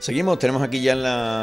Seguimos, tenemos aquí ya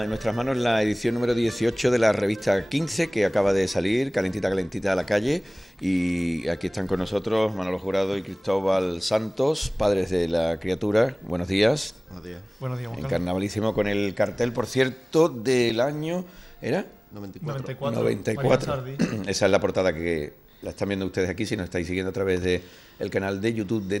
en, nuestras manos la edición número 18 de la revista 15 que acaba de salir, calentita, calentita a la calle. Y aquí están con nosotros Manolo Jurado y Cristóbal Santos, padres de la criatura. Buenos días. Buenos días. Buenos días. En carnavalísimo con el cartel, por cierto, del año. ¿Era? 94. 94. Esa es la portada que la están viendo ustedes aquí si nos estáis siguiendo a través de el canal de YouTube de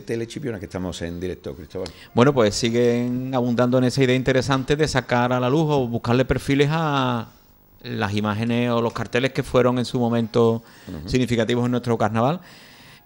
Telechipiona, que estamos en directo, Cristóbal. Bueno, pues siguen abundando en esa idea interesante de sacar a la luz o buscarle perfiles a las imágenes o los carteles que fueron en su momento significativos en nuestro carnaval.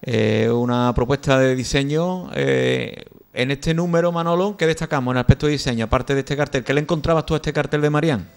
Eh, una propuesta de diseño. Eh, en este número, Manolo, ¿qué destacamos en el aspecto de diseño? Aparte de este cartel, ¿qué le encontrabas tú a este cartel de Marián?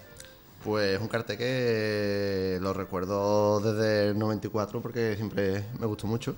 Pues un cartel que lo recuerdo desde el 94 porque siempre me gustó mucho.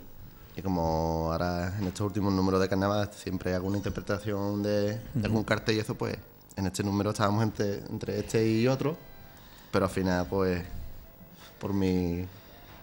Y como ahora en estos últimos números de carnaval siempre hago una interpretación de, algún cartel y eso, pues en este número estábamos entre, entre este y otro, pero al final, pues por mi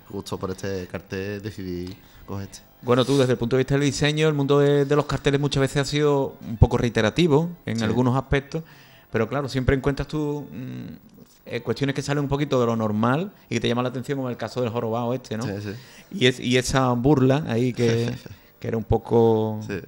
gusto por este cartel decidí coger este. Bueno, tú desde el punto de vista del diseño, el mundo de, los carteles muchas veces ha sido un poco reiterativo en algunos aspectos, pero claro, siempre encuentras tú mm, eh, cuestiones que salen un poquito de lo normal y que te llaman la atención, como el caso del jorobado este, ¿no? Sí, sí. Y, es, y esa burla ahí que, que era un poco... Sí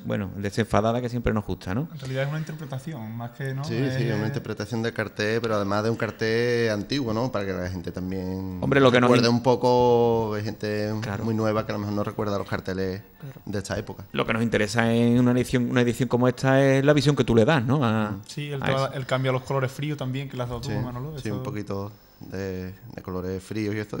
bueno, desenfadada que siempre nos gusta, ¿no? En realidad es una interpretación, más que, ¿no? Sí, sí, una interpretación del cartel, pero además de un cartel antiguo, ¿no? Para que la gente también Hombre, lo que recuerde un poco, hay gente muy nueva que a lo mejor no recuerda los carteles de esta época. Lo que nos interesa en una edición, una edición como esta es la visión que tú le das, ¿no? Mm. sí, el, cambio a los colores fríos también, que las has dado tú, Manolo. Sí, un poquito de, colores fríos y esto,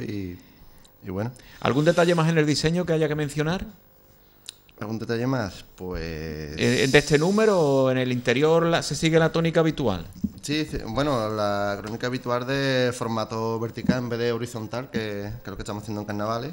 y, y bueno. ¿Algún detalle más en el diseño que haya que mencionar? ¿Algún detalle más? Pues... ¿De este número o en el interior se sigue la tónica habitual? Sí, bueno, la crónica habitual de formato vertical en vez de horizontal, que, es lo que estamos haciendo en carnavales.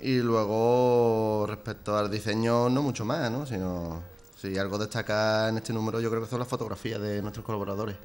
Y luego, respecto al diseño, no mucho más, ¿no? Sino, si algo destaca en este número, yo creo que son las fotografías de nuestros colaboradores,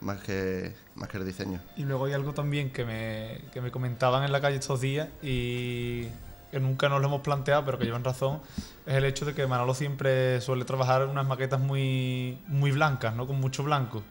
más, que, más que el diseño. Y luego hay algo también que me, que me comentaban en la calle estos días y que nunca nos lo hemos planteado, pero que llevan razón, es el hecho de que Manolo siempre suele trabajar unas maquetas muy, muy blancas, ¿no? Con mucho blanco.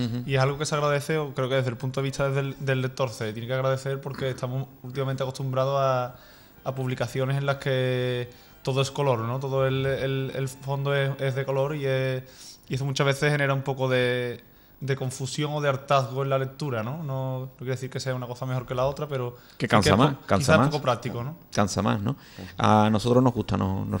Y es algo que se agradece, o creo que desde el punto de vista del, del lector se tiene que agradecer porque estamos últimamente acostumbrados a, a publicaciones en las que todo es color, ¿no? Todo el, el, el fondo es, es, de color y, y eso muchas veces genera un poco de de confusión o de hartazgo en la lectura, ¿no? No, no quiere decir que sea una cosa mejor que la otra, pero... Que cansa más, cansa más. poco práctico, ¿no? Cansa más, ¿no? A nosotros nos gusta, nos, nos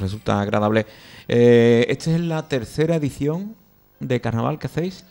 resulta agradable. Eh, ¿Esta es la tercera edición de Carnaval que hacéis?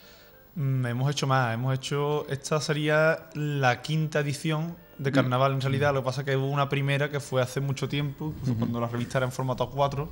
Mm, hemos hecho más, hemos hecho... Esta sería la quinta edición de Carnaval en realidad, lo que pasa es que hubo una primera que fue hace mucho tiempo, cuando la revista era en formato A4,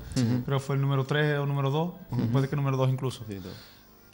pero fue el número 3 o número 2, puede que número 2 incluso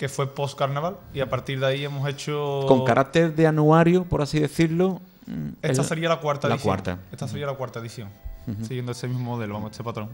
que fue post carnaval y a partir de ahí hemos hecho con carácter de anuario por así decirlo mm, esta sería la cuarta la edición. cuarta. esta sería la cuarta edición siguiendo ese mismo modelo vamos este patrón.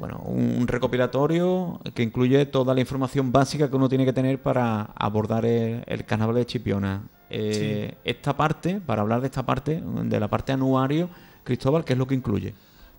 Bueno un recopilatorio que incluye toda la información básica que uno tiene que tener para abordar el, carnaval de Chipiona. Eh, esta parte para hablar de esta parte de la parte anuario Cristóbal qué es lo que incluye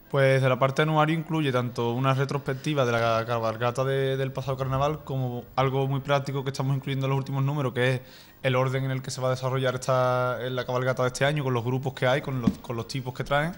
pues de la parte anuario incluye tanto una retrospectiva de la cabalgata del pasado carnaval como algo muy práctico que estamos incluyendo en los últimos números, que es el orden en el que se va a desarrollar esta, la cabalgata de este año, con los grupos que hay, con los, con los tipos que traen.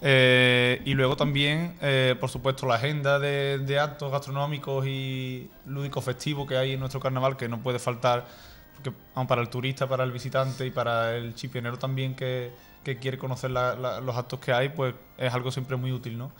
Eh, y luego también, eh, por supuesto, la agenda de, de, actos gastronómicos y lúdicos festivos que hay en nuestro carnaval, que no puede faltar, porque, para el turista, para el visitante y para el chipionero también que que quiere conocer los actos que hay, pues es algo siempre muy útil, ¿no?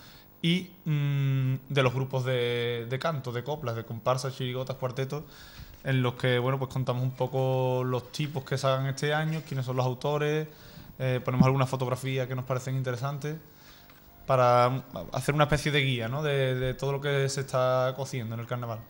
Y mm, de los grupos de, canto, de coplas, de comparsas, chirigotas, cuartetos, en los que, bueno, pues contamos un poco los tipos que salgan este año, quiénes son los autores, eh, ponemos algunas fotografías que nos parecen interesantes para hacer una especie de guía, ¿no? De, todo lo que se está cociendo en el carnaval.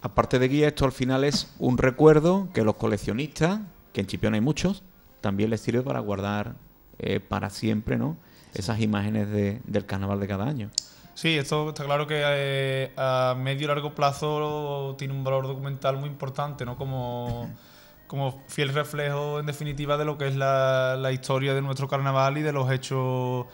Aparte de guía, esto al final es un recuerdo que los coleccionistas, que en Chipión hay muchos, también les sirve para guardar eh, para siempre, ¿no? Esas imágenes del carnaval de cada año. Sí, esto está claro que eh, a medio y largo plazo tiene un valor documental muy importante, ¿no? Como, como fiel reflejo, en definitiva, de lo que es la, historia de nuestro carnaval y de los hechos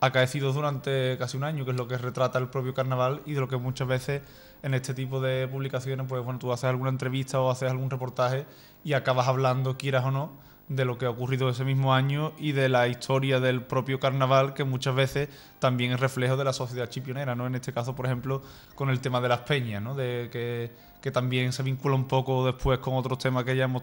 acaecidos durante casi un año, que es lo que retrata el propio carnaval y de lo que muchas veces en este tipo de publicaciones, pues bueno, tú haces alguna entrevista o haces algún reportaje y acabas hablando, quieras o no, de lo que ha ocurrido ese mismo año y de la historia del propio carnaval, que muchas veces también es reflejo de la sociedad chipionera, ¿no? En este caso, por ejemplo, con el tema de las peñas, ¿no? De que, que también se vincula un poco después con otros temas que ya hemos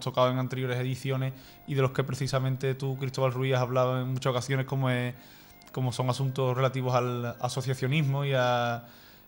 tocado en anteriores ediciones y de los que precisamente tú, Cristóbal Ruiz, has hablado en muchas ocasiones como, es, como son asuntos relativos al asociacionismo y a,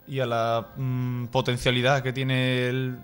y a la mm, potencialidad que tiene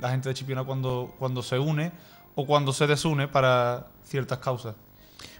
la gente de Chipiona cuando, cuando se une o cuando se desune para ciertas causas.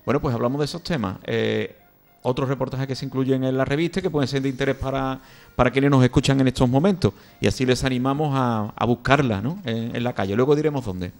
Bueno, pues hablamos de esos temas. Eh, otros reportajes que se incluyen en la revista que pueden ser de interés para, para quienes nos escuchan en estos momentos. Y así les animamos a, a buscarla ¿no? en, en la calle. Luego diremos dónde.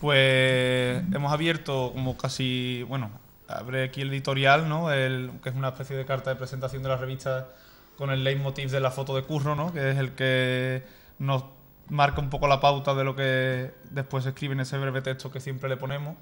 Pues hemos abierto como casi, bueno, abre aquí el editorial, ¿no? El, que es una especie de carta de presentación de la revista con el leitmotiv de la foto de Curro, ¿no? Que es el que nos marca un poco la pauta de lo que después se escribe en ese breve texto que siempre le ponemos,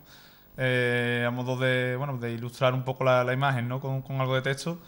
eh, a modo de, bueno, de ilustrar un poco la, la imagen, ¿no? Con, con algo de texto.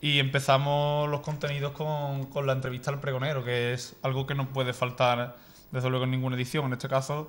Y empezamos los contenidos con, con la entrevista al pregonero, que es algo que no puede faltar, desde luego, en ninguna edición. En este caso,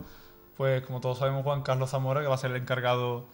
pues como todos sabemos, Juan Carlos Zamora, que va a ser el encargado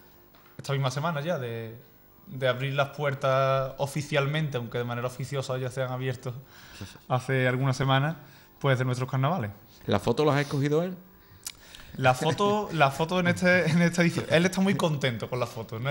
esta misma semana ya de, de abrir las puertas oficialmente, aunque de manera oficiosa ya se han abierto hace algunas semanas, pues de nuestros carnavales. ¿La foto las ha escogido él? La foto, la foto en, este, en esta edición, él está muy contento con las fotos. No,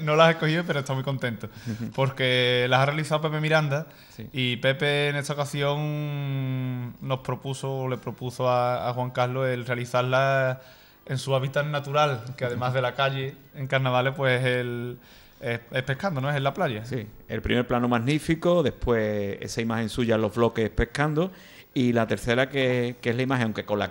no, las ha escogido, pero está muy contento. Porque las ha realizado Pepe Miranda Sí. y Pepe en esta ocasión nos propuso, le propuso a, a Juan Carlos el realizarlas en su hábitat natural, que además de la calle en carnavales, pues el, es, es pescando, ¿no? Es en la playa. Sí. El primer plano magnífico, después esa imagen suya en los bloques pescando. Y la tercera que, que es la imagen, aunque con la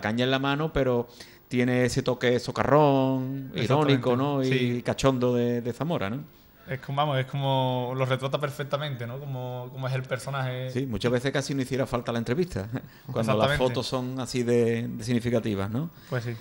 caña en la mano, pero tiene ese toque socarrón, irónico, ¿no? Y Sí. cachondo de, de Zamora, ¿no? Es como, vamos, es como lo retrata perfectamente, ¿no? Como, como es el personaje. Sí, muchas veces casi no hiciera falta la entrevista, cuando las fotos son así de, de significativas, ¿no? Pues sí.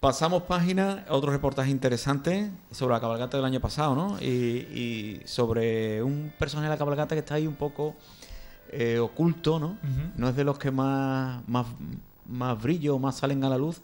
Pasamos página, otro reportaje interesante sobre la cabalgata del año pasado, ¿no? Y, y sobre un personaje de la cabalgata que está ahí un poco eh, oculto, ¿no? No es de los que más, más, más brillo más salen a la luz,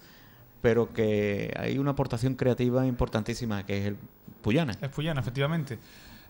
pero que hay una aportación creativa importantísima, que es el Puyana. Es Puyana, efectivamente.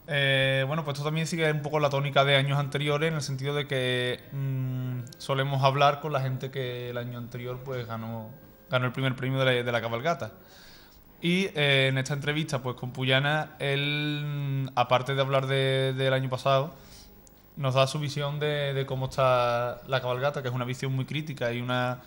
Eh, bueno, pues esto también sigue un poco la tónica de años anteriores, en el sentido de que mm, solemos hablar con la gente que el año anterior pues ganó, ganó el primer premio de la, de la cabalgata. Y eh, en esta entrevista pues con Puyana, él, mm, aparte de hablar de- del año pasado, nos da su visión de, de cómo está la cabalgata, que es una visión muy crítica y una,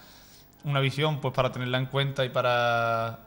una visión pues para tenerla en cuenta y para a,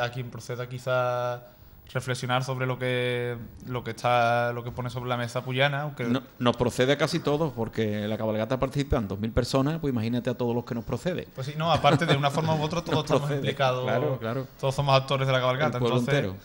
a quien proceda quizá reflexionar sobre lo que lo que está lo que pone sobre la mesa Puyana, aunque No- nos procede a casi todos, porque la cabalgata participan 2.000 personas, pues imagínate a todos los que nos procede. pues sí, no, aparte de una forma u otra todos estamos implicados, claro, claro. todos somos actores de la cabalgata, El entonces entero.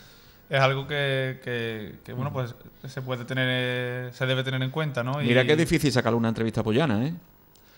Es algo que, que- que, bueno pues se puede tener se debe tener en cuenta, ¿no? Y- Mira que es difícil sacarle una entrevista a Puyana, ¿eh?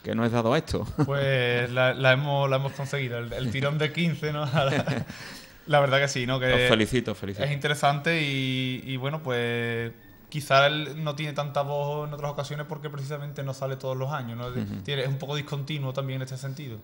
Que no es dado a esto. Pues la, la hemos, la hemos conseguido. El, el tirón de 15, ¿no? La, la verdad que sí, ¿no? Que felicito, os felicito. es interesante y, y bueno, pues quizá él no tiene tanta voz en otras ocasiones porque precisamente no sale todos los años, ¿no? Tiene, es un poco discontinuo también en este sentido.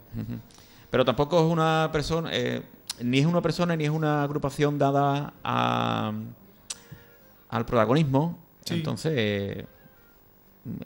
Pero tampoco es una persona, eh, ni es una persona ni es una agrupación dada a, al protagonismo. Sí. Entonces eh,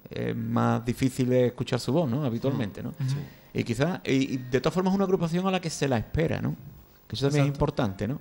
es más difícil escuchar su voz, ¿no? Habitualmente, ¿no? Y quizás, y, y de todas formas es una agrupación a la que se la espera, ¿no? Que eso también es importante, ¿no?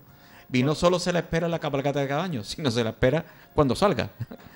Y no solo se la espera en la cabalgata de cada año, sino se la espera cuando salga.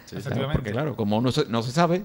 Efectivamente. porque claro, como no se, no se sabe,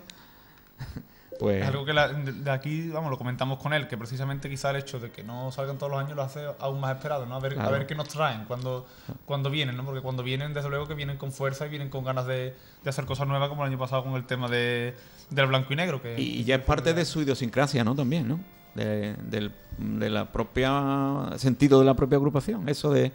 pues... Es algo que la- de aquí, vamos, lo comentamos con él, que precisamente quizá el hecho de que no salgan todos los años lo hace aún más esperado, ¿no? A ver, a ver qué nos traen cuando, cuando vienen, ¿no? Porque cuando vienen, desde luego que vienen con fuerza y vienen con ganas de, de hacer cosas nuevas, como el año pasado con el tema de, del blanco y negro. Que, Y ya es parte de su idiosincrasia, ¿no? También, ¿no? De, del de la propia sentido de la propia agrupación, eso de,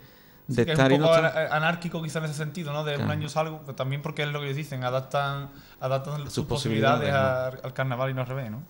de es estar y un no poco estar. ana- anárquico quizá en ese sentido, ¿no? De un Claro. año salgo, pues también porque es lo que ellos dicen, adaptan, adaptan sus, Sus posibilidades, posibilidades, a- al carnaval y no al revés, ¿no?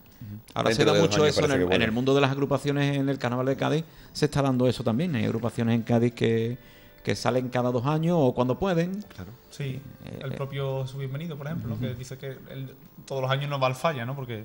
Ahora se Dentro da de dos mucho eso en el, que en el mundo de las agrupaciones en el Carnaval de Cádiz, se está dando eso también. Hay agrupaciones en Cádiz que, que salen cada dos años o cuando pueden. Claro. Sí, Eh, el eh. propio su bienvenido, por ejemplo, ¿no? que dice que él todos los años no va al falla, ¿no? Porque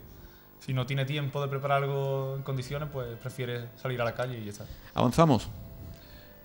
si no tiene tiempo de preparar algo en condiciones, pues prefiere salir a la calle y ya está. Avanzamos.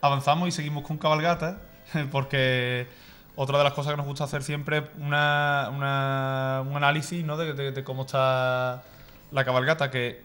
Avanzamos y seguimos con cabalgata, porque otra de las cosas que nos gusta hacer siempre es una, un análisis ¿no? de, de- de cómo está la cabalgata, que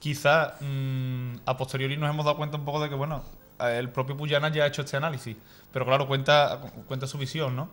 quizá mm, a posteriori nos hemos dado cuenta un poco de que, bueno, el propio Puyana ya ha hecho este análisis, pero claro, cuenta, cuenta su visión, ¿no?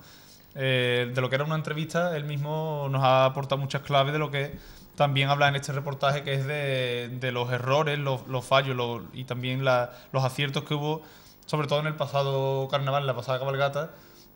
Eh, de lo que era una entrevista, él mismo nos ha aportado muchas claves de lo que también habla en este reportaje, que es de, de los errores, los, los fallos los- y también los aciertos que hubo, sobre todo en el pasado carnaval, la pasada cabalgata,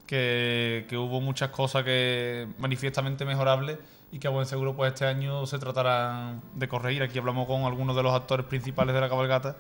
que, que hubo muchas cosas que manifiestamente mejorables y que a buen seguro pues este año se tratarán de corregir. Aquí hablamos con algunos de los actores principales de la cabalgata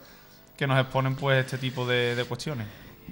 que nos exponen pues este tipo de, de cuestiones.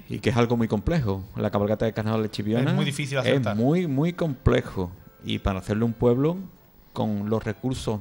Y que es algo muy complejo. La cabalgata de carnaval de Chipiona Es muy difícil Es acertar. muy, muy complejo. Y para hacerle un pueblo con los recursos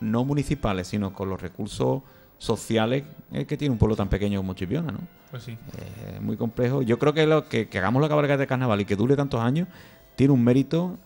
no municipales, sino con los recursos sociales eh, que tiene un pueblo tan pequeño como Chipiona, ¿no? Pues sí. Eh, Es muy complejo. Yo creo que, lo, que, que hagamos la cabalgata de carnaval y que dure tantos años tiene un mérito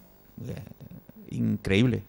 eh, increíble.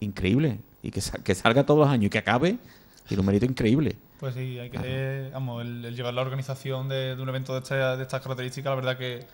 Increíble. Y que, sa- que salga todos los años y que acabe tiene un mérito increíble. Pues sí, hay que, eh, vamos, el, el llevar la organización de, de un evento de, esta- de estas características, la verdad que,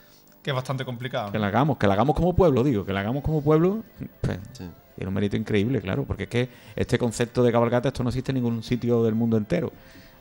que es bastante complicado. ¿no? Que la hagamos, que la hagamos como pueblo, digo, que la hagamos como pueblo, pues, Sí. Tiene un mérito increíble, claro, porque es que este concepto de cabalgata, esto no existe en ningún sitio del mundo entero.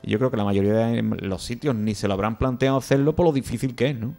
Y yo creo que la mayoría de los sitios ni se lo habrán planteado hacerlo por lo difícil que es, ¿no?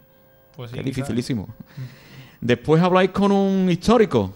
Pues sí, que es dificilísimo. Después habláis con un histórico.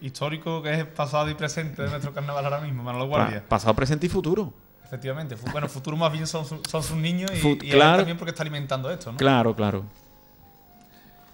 Histórico que es pasado y presente de nuestro carnaval ahora mismo, Manolo Pa- Guardia. pasado, presente y futuro. Efectivamente. Bueno, futuro más bien son, su- son sus niños y, Fut- y él también porque está alimentando esto, ¿no? Claro, claro.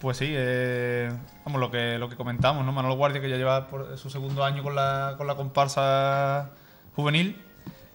Pues sí, eh, vamos, lo que, lo que comentamos, ¿no? Manolo Guardia, que ya lleva por su segundo año con la, con la comparsa juvenil.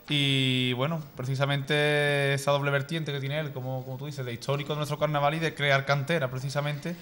Y bueno, precisamente esa doble vertiente que tiene él, como, como tú dices, de histórico de nuestro carnaval y de crear cantera, precisamente,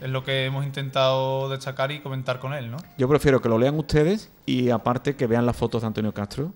es lo que hemos intentado destacar y comentar con él, ¿no? Yo prefiero que lo lean ustedes y aparte que vean las fotos de Antonio Castro,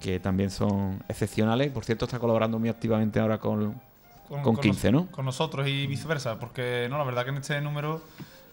que también son excepcionales. Por cierto, está colaborando muy activamente ahora con, Con 15, nos- ¿no? Con nosotros y viceversa, porque no, la verdad que en este número,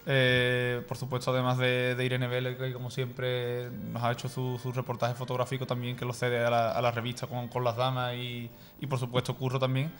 eh, por supuesto, además de, de Irene Vélez, que como siempre nos ha hecho su, su reportaje fotográfico también, que lo cede a la, a la revista con, con las damas y, y, por supuesto Curro también.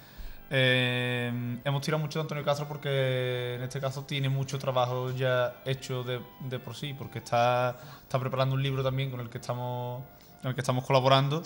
Eh, hemos tirado mucho de Antonio Castro porque en este caso tiene mucho trabajo ya hecho de, de por sí, porque está, está preparando un libro también con el que estamos, en el que estamos colaborando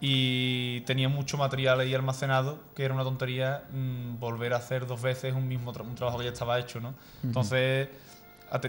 y tenía mucho material ahí almacenado que era una tontería mm, volver a hacer dos veces un mismo tra- un trabajo que ya estaba hecho, ¿no? Entonces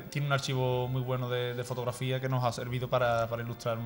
tiene un archivo muy bueno de, de fotografía que nos ha servido para, para ilustrar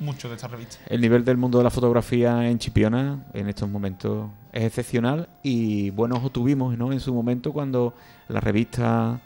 mucho de esta revista. El nivel del mundo de la fotografía en Chipiona en estos momentos es excepcional y buen ojo tuvimos ¿no? en su momento cuando la revista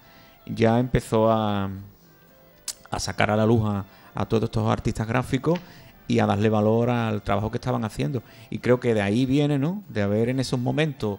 ya empezó a, a sacar a la luz a, a todos estos artistas gráficos y a darle valor al trabajo que estaban haciendo. Y creo que de ahí viene, ¿no? De haber en esos momentos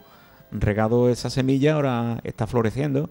regado esa semilla, ahora está floreciendo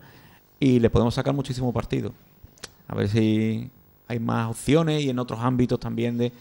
y le podemos sacar muchísimo partido. A ver si hay más opciones y en otros ámbitos también de,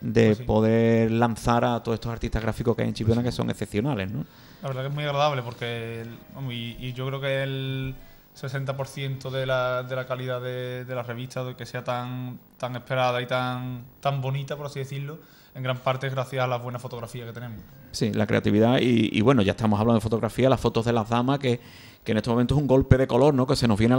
de Pues sí. poder lanzar a todos estos artistas gráficos que hay en Chipiona que son excepcionales, ¿no? La verdad que es muy agradable porque el- y, y yo creo que el 60% de la, de la calidad de, de la revista, de que sea tan, tan esperada y tan, tan bonita, por así decirlo, en gran parte es gracias a la buena fotografía que tenemos. Sí, la creatividad y, y bueno, ya estamos hablando de fotografía, las fotos de las damas, que, que en este momento es un golpe de color, ¿no? Que se nos viene a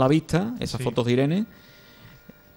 la vista, esas Sí. fotos de Irene,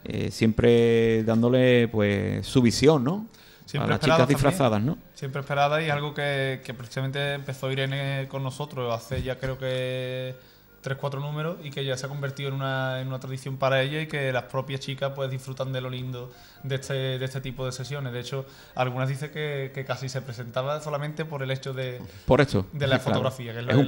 eh, siempre dándole pues su visión, ¿no? Siempre a las esperadas chicas disfrazadas, ¿no? Siempre esperada y algo que, que precisamente empezó Irene con nosotros hace ya creo que tres, cuatro números y que ya se ha convertido en una, en una tradición para ella y que las propias chicas pues disfrutan de lo lindo de este, de este tipo de sesiones. De hecho, algunas dicen que, que casi se presentaba solamente por el hecho de, Por esto. de la Sí, claro. fotografía. Que es, un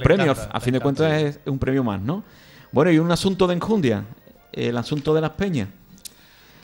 premio, encanta, a fin de cuentas es un premio más, ¿no? Bueno, y un asunto de enjundia, el asunto de las peñas.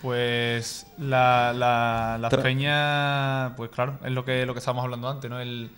Pues la, la, las peñas, pues claro, es lo que, lo que estábamos hablando antes, ¿no? El,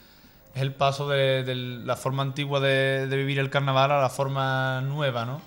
es el paso de, la forma antigua de, vivir el carnaval a la forma nueva, ¿no?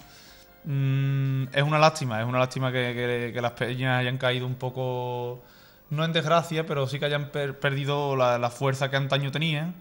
Mm, es una lástima, es una lástima que, las peñas hayan caído un poco, no en desgracia, pero sí que hayan per- perdido la, fuerza que antaño tenían.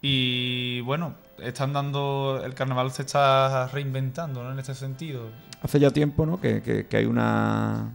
Y bueno, están dando. El carnaval se está reinventando, ¿no? En este sentido. Hace ya tiempo, ¿no? Que, que- que hay una,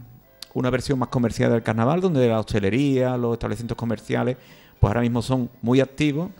una versión más comercial del carnaval, donde la hostelería, los establecimientos comerciales, pues ahora mismo son muy activos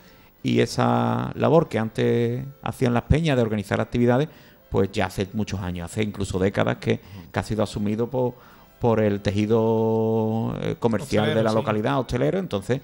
y esa labor que antes hacían las peñas de organizar actividades, pues ya hace muchos años, hace incluso décadas que, que ha sido asumido por, por el tejido eh, comercial Hostelero, de la sí. localidad, hostelero, entonces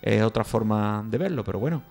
es otra forma de verlo, pero bueno.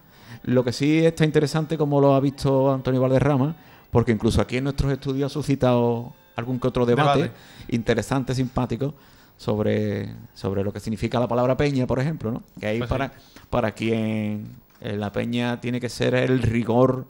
Lo que sí está interesante, como lo ha visto Antonio Valderrama, porque incluso aquí en nuestros estudios ha suscitado algún que otro debate, Debate. interesante, simpático, sobre, sobre lo que significa la palabra peña, por ejemplo, ¿no? Que ahí Pues sí. para, para quien la peña tiene que ser el rigor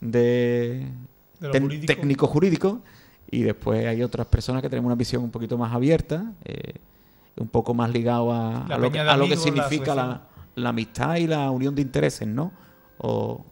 de, técnico jurídico y después hay otras personas que tenemos una visión un poquito más abierta, eh, un poco más ligado a, lo, que, peña de a lo que amigos, la significa la, amistad y la unión de intereses, ¿no? O,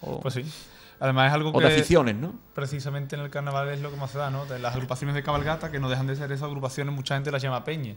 o- Pues sí. Además es algo o de que aficiones, ¿no? precisamente en el carnaval es lo que más se da, ¿no? De las agrupaciones de cabalgata, que no dejan de ser esas agrupaciones, mucha gente las llama peña.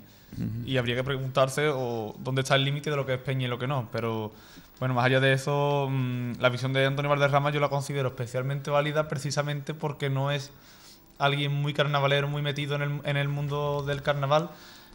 Y habría que preguntarse o dónde está el límite de lo que es peña y lo que no. Pero bueno, más allá de eso, mm, la visión de Antonio Valderrama yo la considero especialmente válida precisamente porque no es alguien muy carnavalero, muy metido en el, en el mundo del carnaval,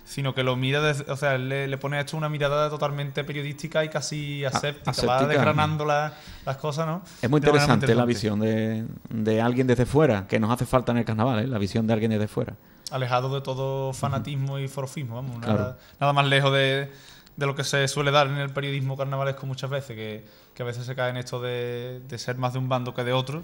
sino que lo mira, desde- o sea, le, le pone a esto una mirada totalmente periodística y casi aséptica, va desgranando la- las cosas, ¿no? Es muy manera interesante la interesante. visión de, de alguien desde fuera, que nos hace falta en el carnaval, ¿eh? la visión de alguien desde fuera. alejado de todo fanatismo y forofismo, vamos, Claro. nada, nada más lejos de, de lo que se suele dar en el periodismo carnavalesco muchas veces, que, que a veces se cae en esto de, de ser más de un bando que de otro,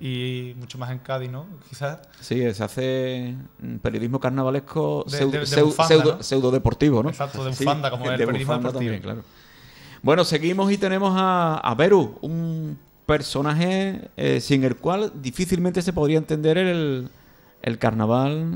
y mucho más en Cádiz, ¿no? Quizás. Sí, se hace mm, periodismo carnavalesco De- pseudo, de- de pseudo- bufanda, pseudo- ¿no? Exacto, de bufanda, como el de periodismo deportivo. también, claro. Bueno, seguimos y tenemos a, a Beru, un personaje eh, sin el cual difícilmente se podría entender el, el carnaval El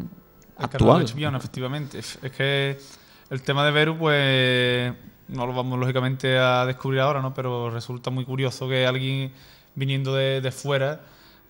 actual. carnaval de efectivamente. Es es que el tema de Beru, pues no lo vamos lógicamente a descubrir ahora, ¿no? Pero resulta muy curioso que alguien viniendo de, de fuera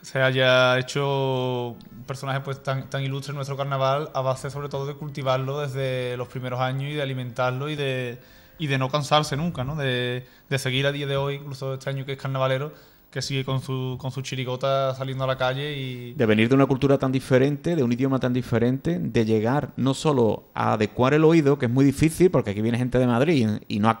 se haya hecho un personaje pues tan, tan ilustre en nuestro carnaval a base sobre todo de cultivarlo desde los primeros años y de alimentarlo y de, y de no cansarse nunca, ¿no? De, de seguir a día de hoy, incluso este año que es carnavalero, que sigue con su, con su chirigota saliendo a la calle y... de venir de una cultura tan diferente, de un idioma tan diferente, de llegar no solo a adecuar el oído, que es muy difícil, porque aquí viene gente de Madrid y no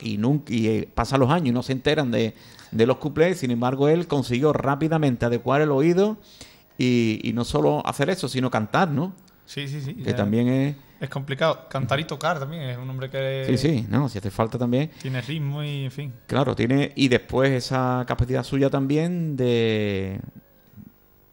y nunca y eh, pasan los años y no se enteran de, de los cuplés, sin embargo él consiguió rápidamente adecuar el oído y, y no solo hacer eso, sino cantar, ¿no? Sí, sí, sí. Que ya- también es... Es complicado. Cantar y tocar también. Es un hombre que Sí, sí, no, si hace falta también. tiene ritmo y, en fin. Claro, tiene. Y después esa capacidad suya también de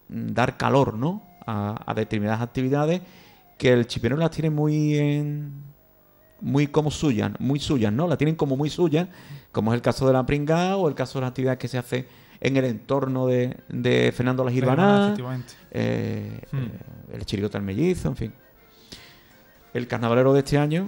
dar calor, ¿no? A, a determinadas actividades que el chipero las tiene muy en, muy como suyas, muy suyas, ¿no? La tienen como muy suyas, como es el caso de la pringa o el caso de las actividades que se hace en el entorno de, de Fernando La efectivamente. eh, Hmm. eh, el chirigota del mellizo, en fin. El carnavalero de este año,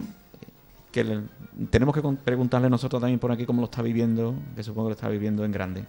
que le- tenemos que preguntarle nosotros también por aquí cómo lo está viviendo, que supongo que lo está viviendo en grande.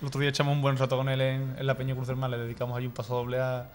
El otro día echamos un buen rato con él en, en la Peña Cruz del Mar. Le dedicamos ahí un paso doble a-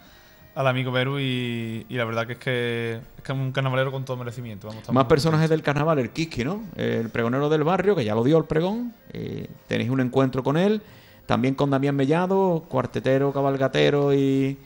al amigo Beru y, y la verdad que es que es que es un carnavalero con todo merecimiento. Vamos, Más personajes del carnaval, el Kiski, ¿no? El pregonero del barrio, que ya lo dio el pregón. eh, tenéis un encuentro con él. También con Damián Mellado, cuartetero, cabalgatero y,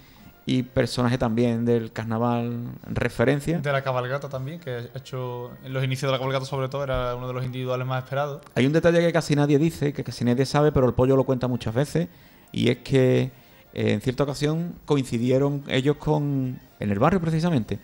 y personaje también del carnaval referencia. De la cabalgata también, que ha hecho en los inicios de la cabalgata sobre todo, era uno de los individuales más esperados. Hay un detalle que casi nadie dice, que casi nadie sabe, pero el pollo lo cuenta muchas veces, y es que eh, en cierta ocasión coincidieron ellos con, en el barrio precisamente,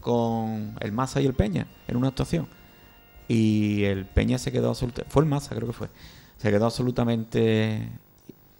con el Massa y el Peña, en una actuación. Y el Peña se quedó absolutamente, fue el Massa creo que fue, se quedó absolutamente,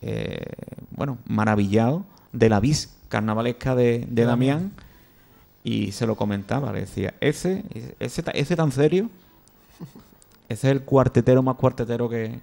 eh, bueno, maravillado de la vis carnavalesca de, de Damián. Y se lo comentaba, le decía, ese, ese, ese tan serio, ese es el cuartetero más cuartetero que,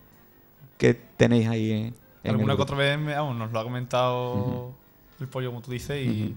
que tenéis ahí el Alguna que otra vez vamos, nos lo ha comentado el pollo, como tú dices, y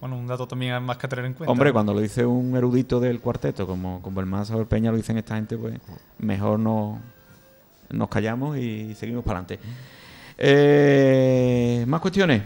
bueno, un dato también más que tener en cuenta. Hombre, cuando lo dice un erudito del cuarteto, como, como el o el Peña lo dicen esta gente, pues mejor no, nos callamos y seguimos para adelante. Eh, más cuestiones.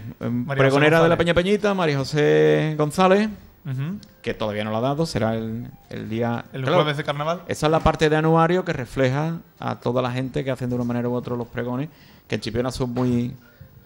Pregonera de la. Peña Peñita, María José González. Ujú. que todavía no lo ha dado, será el, el día... El Claro, jueves de carnaval. Esa es la parte de anuario que refleja a toda la gente que hacen de una manera u otra los pregones, que en Chipiona son muy,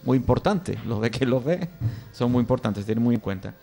muy importantes. Los de quien los ve son muy importantes, tienen muy en cuenta.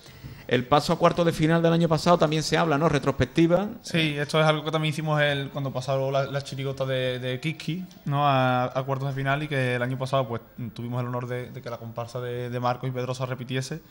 El paso a cuarto de final del año pasado también se habla, ¿no? Retrospectiva. Sí, esto es algo que también hicimos el, cuando pasaron la- las chirigotas de, de Kiki ¿no? a, a cuartos de final y que el año pasado pues tuvimos el honor de, de que la comparsa de, de Marcos y Pedrosa repitiese.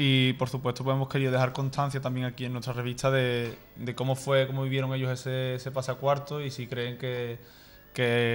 Y por supuesto pues hemos querido dejar constancia también aquí en nuestra revista de, cómo fue, cómo vivieron ellos ese, pase a cuarto y si creen que,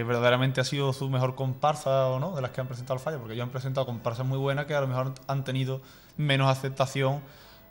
verdaderamente ha sido su mejor comparsa o no, de las que han presentado el fallo, porque ellos han presentado comparsas muy buenas que a lo mejor han tenido menos aceptación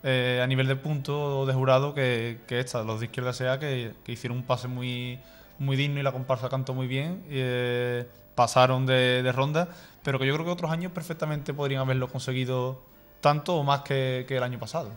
eh, a nivel de punto o de jurado que, esta, los de izquierda sea, que, hicieron un pase muy, muy digno y la comparsa cantó muy bien, eh, pasaron de, de ronda, pero que yo creo que otros años perfectamente podrían haberlo conseguido tanto o más que, que el año pasado.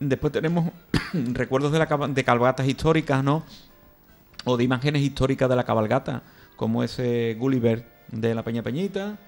Después tenemos recuerdos de, la, de cabalgatas históricas, ¿no? O de imágenes históricas de la cabalgata, como ese Gulliver de la Peña Peñita.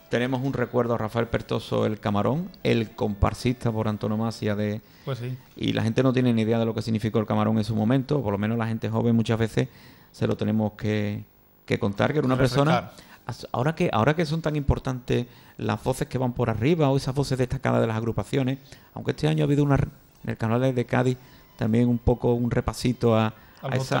Tenemos un recuerdo a Rafael Pertoso, el camarón, el comparsista por antonomasia de... Pues sí. Y la gente no tiene ni idea de lo que significó el camarón en su momento, por lo menos la gente joven muchas veces se lo tenemos que, que contar, que era una persona... Refrescar. Ahora que, ahora que son tan importantes las voces que van por arriba o esas voces destacadas de las agrupaciones, aunque este año ha habido una, en el canal de Cádiz también un poco un repasito a, a esa,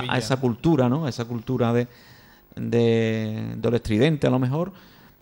a esa cultura, ¿no? A esa cultura de, de, del estridente a lo mejor.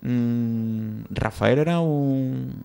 Mm, Rafael era un,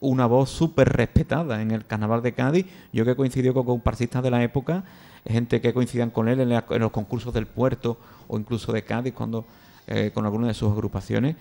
una voz súper respetada en el carnaval de Cádiz. Yo que coincidió con comparsistas de la época, gente que coincidían con él en, la- en los concursos del puerto o incluso de Cádiz cuando eh, con alguna de sus agrupaciones.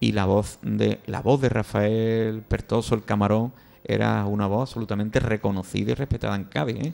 Y la voz de la voz de Rafael Pertoso, el camarón, era una voz absolutamente reconocida y respetada en Cádiz. ¿eh?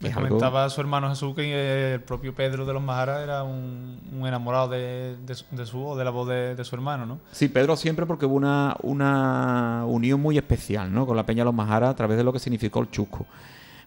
Me Es algo- comentaba su hermano Jesús que eh, el propio Pedro de los Majaras era un, un enamorado de, de su- de su voz, de la voz de, de su hermano, ¿no? Sí, Pedro siempre porque hubo una, una unión muy especial, ¿no? Con la Peña Los Majara a través de lo que significó el Chusco.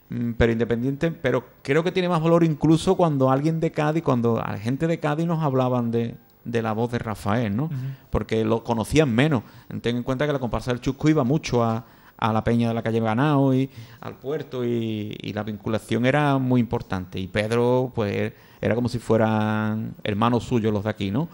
Mm, Pero independiente, pero creo que tiene más valor incluso cuando alguien de Cádiz, cuando la gente de Cádiz nos hablaban de, de la voz de Rafael, ¿no? Porque lo conocían menos. Ten en cuenta que la comparsa del Chusco iba mucho a, a la Peña de la calle Ganao y al puerto y, y la vinculación era muy importante. Y Pedro, pues, era como si fueran hermanos suyos los de aquí, ¿no?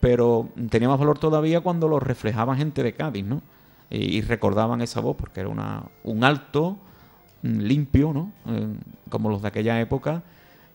Pero tenía más valor todavía cuando lo reflejaba gente de Cádiz, ¿no? Y, y recordaban esa voz porque era una, un alto, mm, limpio, ¿no? Eh, como los de aquella época,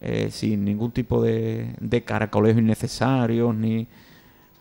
eh, sin ningún tipo de, de caracoleos innecesarios, ni...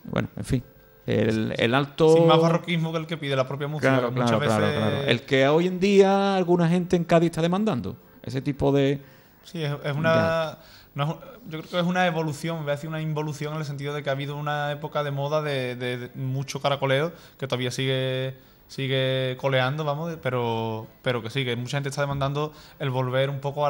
Bueno, en fin. El, el alto... Sin más barroquismo que el que pide la propia música. Claro, muchas claro, claro, veces-. El que hoy en día alguna gente en Cádiz está demandando. Ese tipo de... Sí, es, es una. no es yo creo que es una evolución, voy a decir una involución en el sentido de que ha habido una época de moda de, de- de mucho caracoleo que todavía sigue sigue coleando, vamos, pero, pero que sí, que mucha gente está demandando el volver un poco a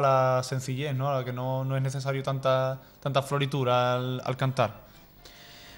la sencillez, ¿no? A la que no, no es necesario tanta, tanta floritura al, al cantar.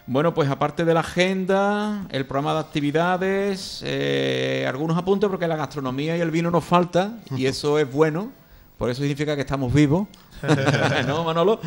Bueno, pues aparte de la agenda, el programa de actividades, eh, algunos apuntes porque la gastronomía y el vino nos falta y eso es bueno, por eso significa que estamos vivos. ¿No, Manolo?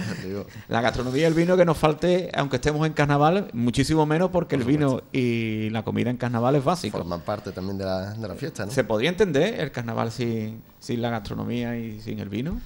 La gastronomía y el vino que nos falte, aunque estemos en carnaval, muchísimo menos porque el vino y la comida en carnaval es básico. forman parte también de la, de la fiesta, ¿no? ¿Se podría entender el carnaval sin, sin la gastronomía y sin el vino?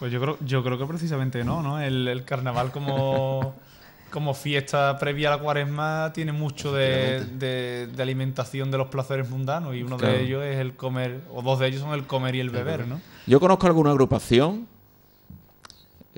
Pues yo creo, yo creo que precisamente no, ¿no? El, el carnaval como, como fiesta previa a la cuaresma tiene mucho de, de- de alimentación de los placeres mundanos y uno Claro. de ellos es el comer, o dos de ellos son el comer y el beber, ¿no? Yo conozco alguna agrupación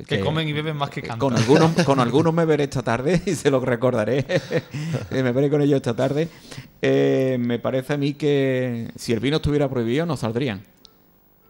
Que comen y beben más que que cantan. Con algunos, con algunos me veré esta tarde y se lo recordaré. Eh, me veré con ellos esta tarde. Eh, me parece a mí que si el vino estuviera prohibido no saldrían.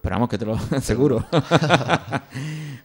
Pero vamos, que te lo aseguro.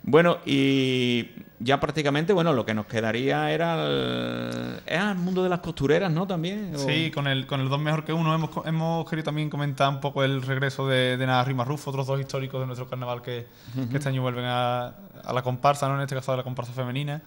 Bueno, y ya prácticamente, bueno, lo que nos quedaría era el, era el mundo de las costureras, ¿no? También. o- Sí, con el, con el dos mejor que uno hemos, hemos querido también comentar un poco el regreso de, de Nada Rima Rufo, otros dos históricos de nuestro carnaval que, que este año vuelven a, a la comparsa, ¿no? en este caso a la comparsa femenina.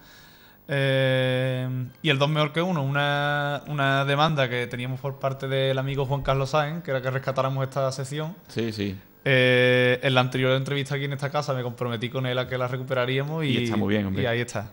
Eh, y el dos mejor que uno, una, una demanda que teníamos por parte del amigo Juan Carlos Sáenz, que era que rescatáramos esta sección. Sí, sí. Eh, en la anterior entrevista aquí en esta casa me comprometí con él a que la recuperaríamos y, Y está muy bien, hombre. y ahí está.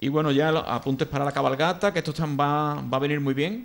Y bueno, ya los apuntes para la cabalgata, que esto va, va a venir muy bien.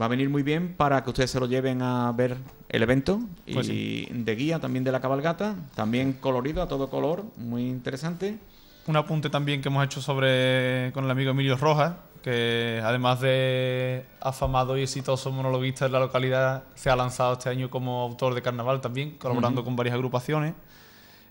va a venir muy bien para que ustedes se lo lleven a ver el evento y Pues de guía también de la cabalgata, también colorido a todo color, muy interesante. Un apunte también que hemos hecho sobre con el amigo Emilio Rojas, que además de afamado y exitoso monologuista de la localidad, se ha lanzado este año como autor de carnaval también, colaborando con varias agrupaciones.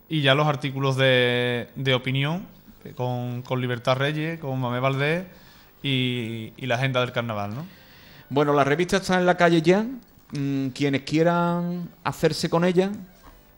Y ya los artículos de, de opinión, eh, con, con Libertad Reyes, con Mamé Valdés y, y la agenda del carnaval, ¿no? Bueno, la revista está en la calle ya. Mm, quienes quieran hacerse con ella,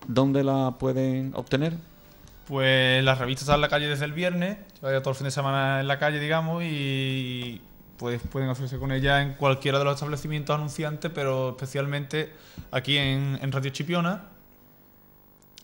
¿dónde la pueden obtener? Pues la revista está en la calle desde el viernes, lleva todo el fin de semana en la calle, digamos, y pues pueden hacerse con ella en cualquiera de los establecimientos anunciantes, pero especialmente aquí en, Radio Chipiona.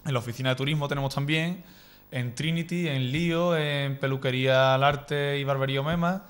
En la oficina de turismo tenemos también, en Trinity, en Lío, en Peluquería al Arte y Barbería Mema,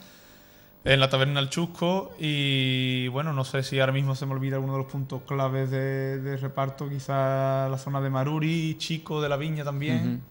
en la Taberna El Chusco y bueno, no sé si ahora mismo se me olvida alguno de los puntos claves de reparto, quizá la zona de Maruri, Chico, de la Viña también.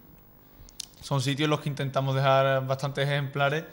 Son sitios en los que intentamos dejar bastantes ejemplares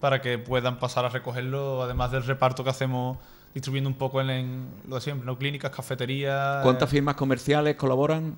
para que puedan pasar a recogerlo, además del reparto que hacemos distribuyendo un poco en, en lo de siempre, ¿no? Clínicas, cafeterías. ¿Cuántas firmas comerciales colaboran?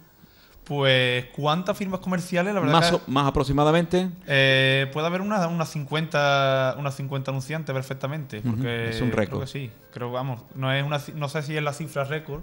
Pues, ¿cuántas firmas comerciales? La verdad Más, que, o- más aproximadamente. eh, puede haber unas unas 50, unas 50 anunciantes perfectamente. Porque es un Creo récord. que sí. Creo, vamos, no, es una, no sé si es la cifra récord,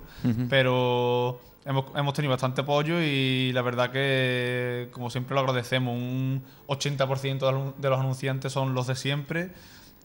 pero hemos, hemos tenido bastante apoyo y la verdad que, como siempre lo agradecemos, un 80% de los- anunciantes son los de siempre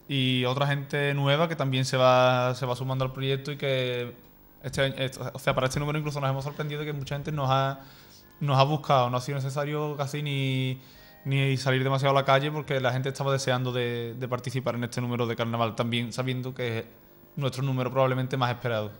y otra gente nueva que también se va, se va sumando al proyecto y que, este, o sea, para este número incluso nos hemos sorprendido que mucha gente nos ha, nos ha buscado, no ha sido necesario casi ni, ni salir demasiado a la calle porque la gente estaba deseando de, de participar en este número de carnaval, también sabiendo que es nuestro número probablemente más esperado.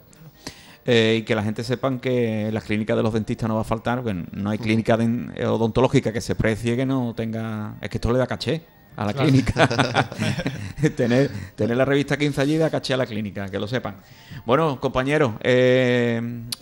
Eh, y que la gente sepan que la clínica de los dentistas no va a faltar, porque no hay clínica den- eh, odontológica que se precie que no tenga... Es que esto le da caché a la Claro. clínica. tener, tener la revista 15 allí da caché a la clínica, que lo sepan. Bueno, compañeros, eh,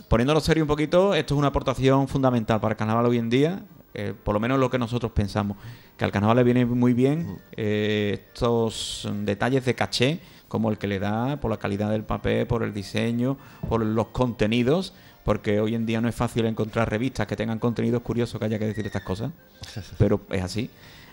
poniéndolo serio un poquito, esto es una aportación fundamental para el carnaval hoy en día, eh, por lo menos lo que nosotros pensamos, que al carnaval le viene muy bien eh, estos detalles de caché, como el que le da por la calidad del papel, por el diseño, por los contenidos, porque hoy en día no es fácil encontrar revistas que tengan contenidos curiosos que haya que decir estas cosas, pero es así,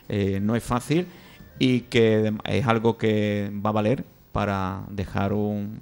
eh, no es fácil y que es algo que va a valer para dejar un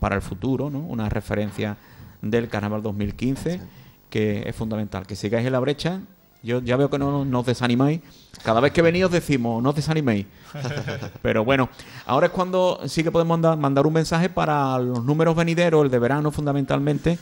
para el futuro, ¿no? Una referencia del Carnaval 2015 que es fundamental. Que sigáis en la brecha. Yo ya veo que no, no os desanimáis. Cada vez que venís os decimos, no os desaniméis. Pero bueno, ahora es cuando sí que podemos mandar, mandar un mensaje para los números venideros, el de verano fundamentalmente,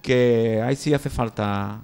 que ahí sí hace falta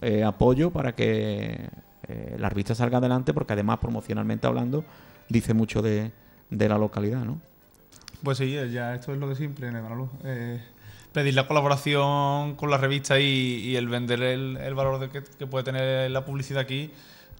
eh, apoyo para que eh, la revista salga adelante, porque además promocionalmente hablando dice mucho de, de la localidad, ¿no? Pues sí, ya esto es lo de siempre, ¿no, Manolo? Eh, pedir la colaboración con la revista y, y el vender el, el valor de que, que puede tener la publicidad aquí,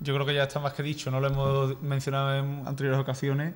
yo creo que ya está más que dicho, no lo hemos mencionado en anteriores ocasiones.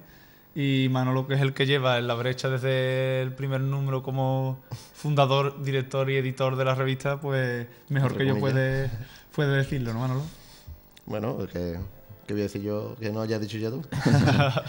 Y Manolo, que es el que lleva en la brecha desde el primer número como fundador, director y editor de la revista, pues mejor Entre que yo puede, puede decirlo, ¿no, Manolo? Bueno, que, que voy a decir yo que no hayas dicho ya tú.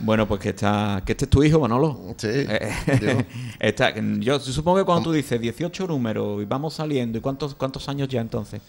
Bueno, pues que está, que este es tu hijo, Manolo. Sí, Eh, digo, está- yo supongo que cuando tú dices 18 números y vamos saliendo, ¿y cuántos, cuántos años ya entonces?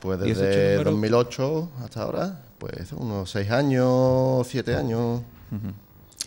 pues 18 desde números. 2008 hasta ahora, pues unos 6 años, 7 años,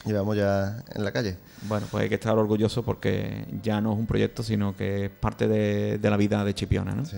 llevamos ya en la calle. Bueno, pues hay que estar orgulloso porque ya no es un proyecto, sino que es parte de, de la vida de Chipiona, ¿no? Sí.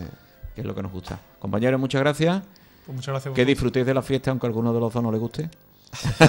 Que es lo que nos gusta. Compañeros, muchas gracias. Pues muchas gracias. a Que disfrutéis de la fiesta, aunque a alguno de los dos no le guste.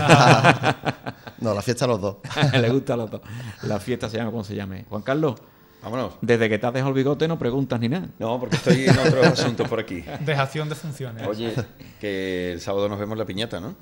No, la fiesta a los dos. le gusta a los dos. La fiesta se llama como se llame. Juan Carlos, Vámonos. desde que te has dejado el bigote no preguntas ni nada. No, porque estoy en otros asuntos por aquí. Dejación de funciones. Oye, que el sábado nos vemos en la piñata, ¿no?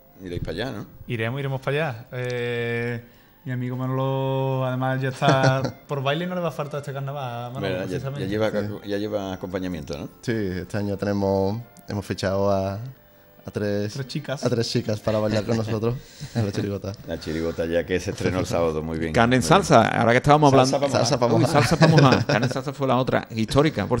Iréis para allá, ¿no? Iremos, iremos para allá. Eh, mi amigo Manolo, además, ya está por baile no le va a faltar este carnaval. Manolo. Ya, lleva, ya lleva acompañamiento, ¿no? Sí, este año tenemos, hemos fichado a, a tres, Tres chicas. a tres chicas para bailar con nosotros en la chirigota. La chirigota ya que se estrenó el sábado, muy bien. Carne en muy salsa, ahora que estábamos Salsa hablando. pa' Salsa pa' Uy, mojar. salsa para mojar. Carne en salsa fue la otra, histórica, por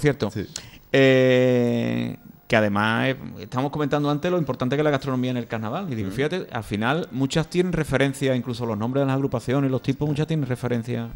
cierto. Sí. Eh, que además eh, estamos comentando antes lo importante que es la gastronomía en el carnaval. Y digo, fíjate, al final muchas tienen referencia, incluso los nombres de las agrupaciones, los tipos, muchas tienen referencia.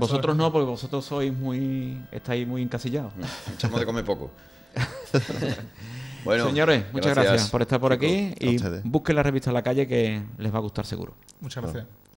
Vosotros no, porque vosotros sois muy. estáis muy encasillados. Somos de comer poco. bueno, Señores, muchas gracias, por estar por aquí y busquen la revista en la calle que les va a gustar seguro. Muchas gracias.